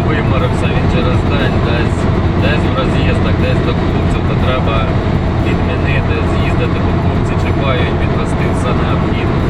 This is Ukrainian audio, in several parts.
виморився, він через день десь, десь в роз'їздах, десь до хлопців, то треба відмінити, з'їздити, бо хлопці чекають, відвести все необхідне.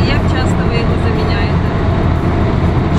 І як часто ви його заміняєте?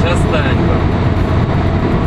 Частенько.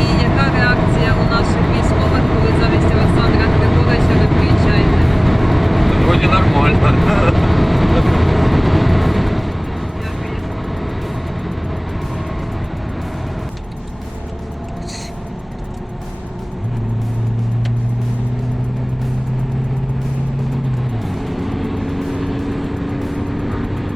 І яка реакція у наших військових, коли замість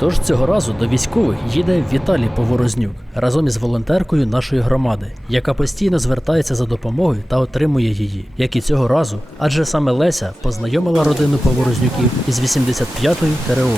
Тож цього разу до військових їде Віталій Поворознюк разом із волонтеркою нашої громади, яка постійно звертається за допомогою та отримує її, як і цього разу, адже саме Леся познайомила родину Поворознюків із 85-ї ТРО.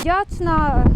Вдячна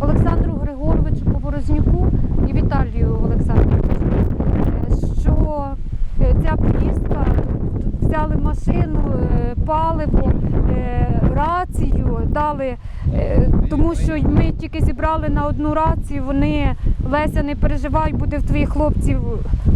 Олександру Григоровичу Поворознюку і Віталію Олександровичу, е, що е, ця поїздка тут взяли машину, е, паливо, е, рацію, дали, е, тому що ми тільки зібрали на одну рацію. Вони Леся, не переживай, буде в твоїх хлопців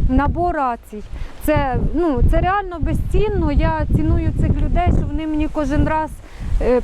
набор рацій. Це, ну, це реально безцінно. Я ціную цих людей, що вони мені кожен раз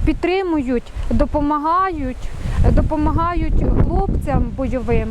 підтримують, допомагають, допомагають хлопцям бойовим.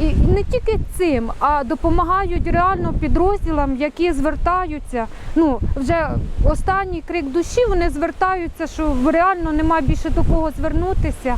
І не тільки цим, а допомагають реально підрозділам, які звертаються. Ну, вже останній крик душі, вони звертаються, що реально немає більше до кого звернутися.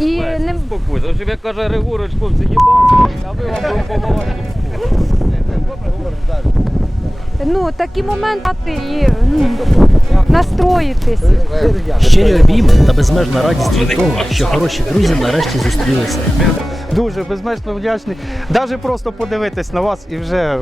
І не, Спокойся, щоб як каже Григорович, хлопці, їбаться, а ви вам будемо допомагати. Ну, такі моменти і ну, настроїтись. Щирі обійми та безмежна радість від того, що хороші друзі нарешті зустрілися. Дуже безмежно вдячний. Навіть просто подивитись на вас і вже,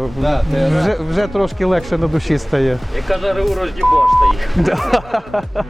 вже, вже трошки легше на душі стає. Як каже Григорович, їбаште їх.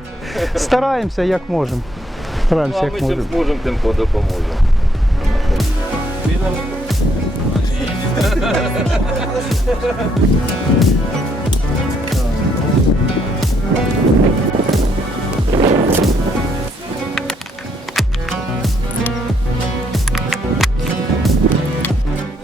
Стараємося як можемо. Ну, Стараємося як ми чим можемо. зможемо, тим подопоможемо.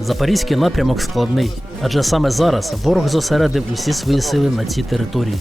Запорізький напрямок складний, адже саме зараз ворог зосередив усі свої сили на цій території.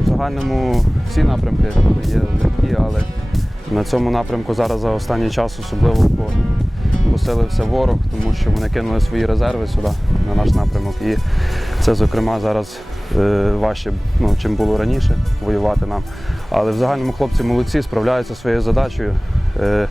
В загальному всі напрямки є легкі, але на цьому напрямку зараз за останній час особливо по- посилився ворог, тому що вони кинули свої резерви сюди, на наш напрямок. І це, зокрема, зараз е, важче, ну, чим було раніше, воювати нам. Але в загальному хлопці молодці, справляються своєю задачею. Е,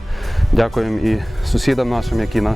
Дякуємо і сусідам нашим, які на,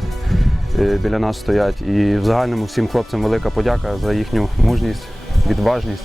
е, біля нас стоять. І в загальному всім хлопцям велика подяка за їхню мужність, відважність.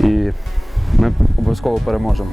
І ми обов'язково переможемо.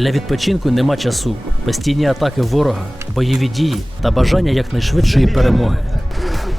Для відпочинку нема часу, постійні атаки ворога, бойові дії та бажання якнайшвидшої перемоги.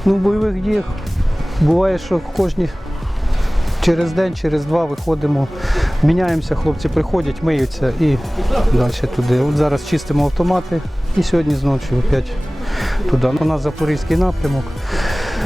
Ну, в бойових діях буває, що кожні через день, через два виходимо, міняємося, хлопці приходять, миються і далі туди. От зараз чистимо автомати і сьогодні зночі опять туди. У нас запорізький напрямок.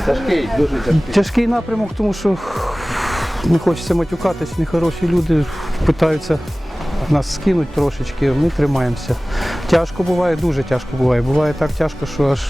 Тяжкий, дуже тяжкий. Тяжкий напрямок, тому що не хочеться матюкатись, нехороші люди питаються нас скинуть трошечки, ми тримаємося. Тяжко буває, дуже тяжко буває. Буває так тяжко, що аж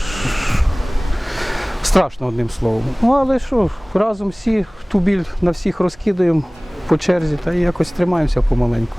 страшно одним словом. Ну але що, разом всі ту біль на всіх розкидаємо по черзі та якось тримаємося помаленьку.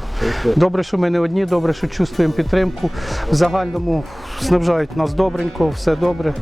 Добре, що ми не одні, добре, що чувствуємо підтримку. В загальному снабжають нас добренько, все добре.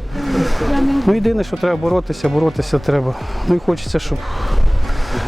Ну єдине, що треба боротися, боротися треба. Ну і хочеться, щоб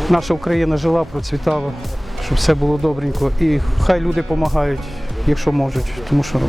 наша Україна жила, процвітала, щоб все було добренько. І хай люди допомагають, якщо можуть, тому що ну,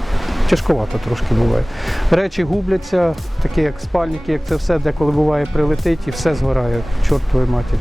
тяжковато трошки буває. Речі губляться, такі як спальники, як це все, деколи буває прилетить і все згорає, чортової матері.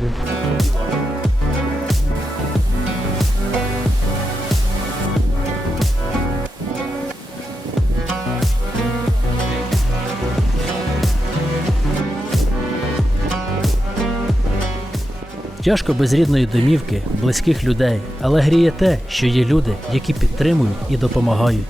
Тяжко без рідної домівки, близьких людей, але гріє те, що є люди, які підтримують і допомагають.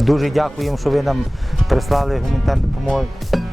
Дуже дякуємо, що ви нам прислали гуманітарну допомогу.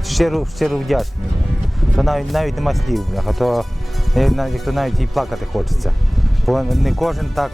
Щиро, щиро вдячні. То навіть навіть нема слів, бляха, то навіть то навіть і плакати хочеться. Бо не кожен так.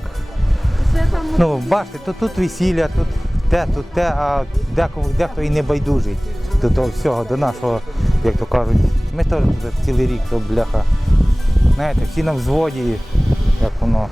Ну, бачите, то тут весілля, тут те, тут те, а дехто, дехто і не байдужий до того всього, до нашого, як то кажуть, ми теж цілий рік, то бляха. Знаєте, всі на взводі, як воно,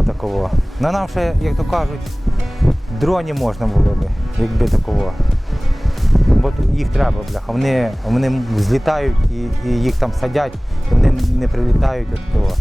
отаково. На нам ще, як то кажуть, дроні можна було би, якби такого. Бо їх треба, бляха. Вони, вони злітають і, і їх там садять, і вони не прилітають від того.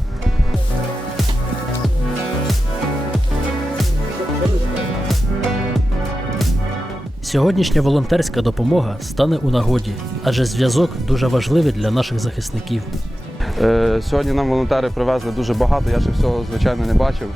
Сьогоднішня волонтерська допомога стане у нагоді, адже зв'язок дуже важливий для наших захисників. Е, Сьогодні нам волонтери привезли дуже багато, я ще всього, звичайно, не бачив.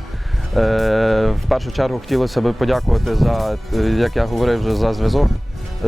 Е, В першу чергу хотілося б подякувати за, е, як я говорив, вже за зв'язок,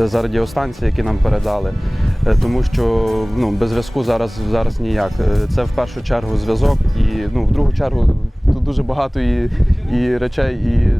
за радіостанції, які нам передали. Тому що ну, без зв'язку зараз, зараз ніяк. Це в першу чергу зв'язок і ну, в другу чергу тут дуже багато і, і речей і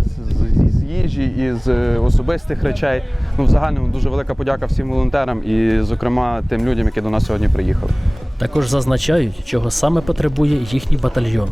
їжі, і з е, особистих речей. Ну, в загальному дуже велика подяка всім волонтерам і, зокрема, тим людям, які до нас сьогодні приїхали. Також зазначають, чого саме потребує їхній батальйон.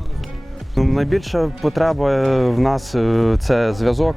Ну, найбільша потреба е, в нас е, це зв'язок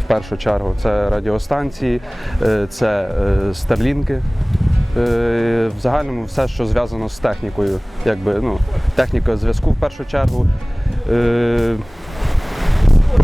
в першу чергу. Це радіостанції, це старлінки. В загальному все, що зв'язано з технікою, якби ну, техніка зв'язку в першу чергу.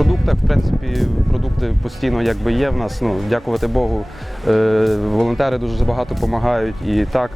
В продуктах, в принципі, продукти постійно якби є в нас. Ну, дякувати Богу. Е, Волонтери дуже багато допомагають і так.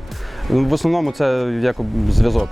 Ну, В основному це як зв'язок.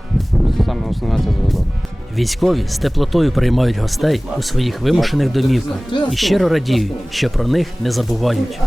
Саме основне це зв'язок. Військові з теплотою приймають гостей у своїх вимушених домівках і щиро радіють, що про них не забувають.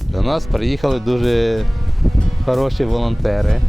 До нас приїхали дуже хороші волонтери.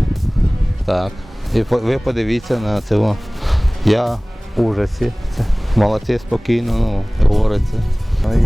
Так. І ви подивіться на це. о. Я в ужасі. Молодці, спокійно, ну, говориться.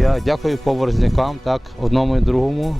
Я дякую поворозникам, так, одному і другому.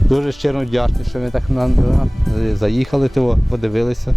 Дуже щиро вдячний, що ви так на, на- заїхали, того, подивилися.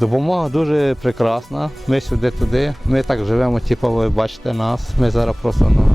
Допомога дуже прекрасна. Ми сюди туди. Ми так живемо, типу, ви бачите нас. Ми зараз просто на,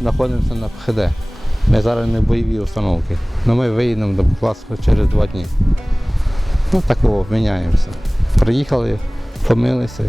знаходимося на ПХД. Ми зараз не в бойовій установці. Ну ми виїдемо до Букласку через два дні. Ну такого міняємося. Приїхали, помилися і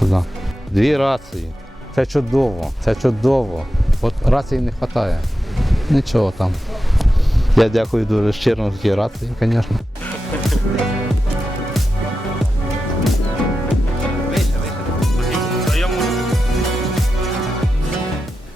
туди. Дві рації. Це чудово, це чудово. От рації не вистачає. Нічого там. Я дякую дуже щиро за ті рації, звісно.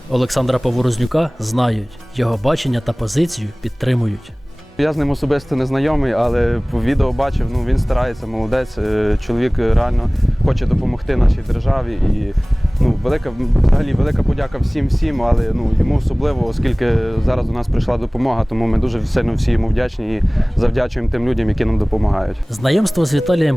Олександра Поворознюка знають, його бачення та позицію підтримують. Я з ним особисто не знайомий, але по відео бачив, ну він старається, молодець. Е, Чоловік реально хоче допомогти нашій державі. І ну, велика, взагалі велика подяка всім всім, але ну, йому особливо, оскільки зараз до нас прийшла допомога, тому ми дуже сильно всі йому вдячні і завдячуємо тим людям, які нам допомагають. Знайомство з Віталієм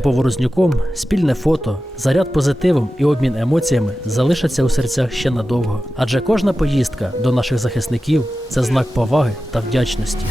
Поворознюком, спільне фото, заряд позитивом і обмін емоціями залишаться у серцях ще надовго. Адже кожна поїздка до наших захисників це знак поваги та вдячності.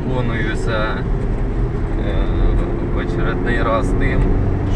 Переконуюся е, в очередний раз тим,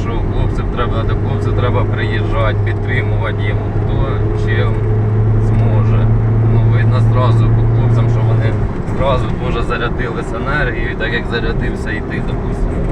що хлопців треба до хлопців треба приїжджати, підтримувати їм, хто чим зможе. Ну, видно зразу по хлопцям, що вони зразу теж зарядились енергією, так як зарядився і ти, допустимо.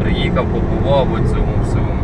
Приїхав, побував у цьому всьому.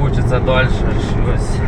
Хочеться далі щось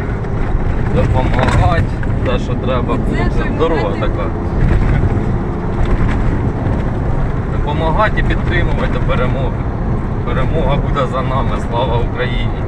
допомагати, те, що треба хлопцям. Дорога така. Допомагати і підтримувати перемоги. Перемога буде за нами, слава Україні!